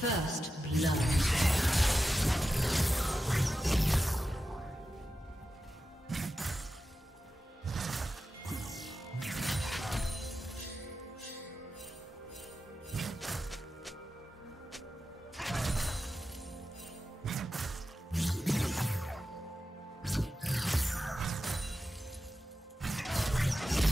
First blood.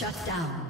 Shut down.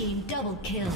Team double kill.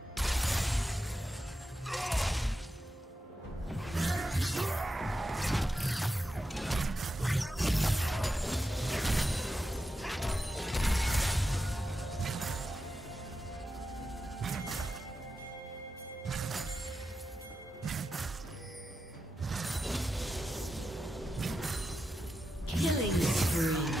Shut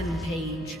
Rampage.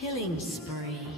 Killing spree.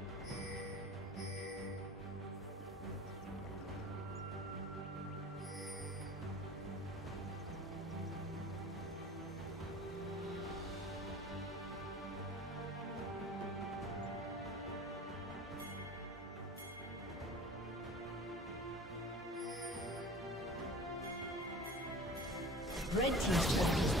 Red Team's turret.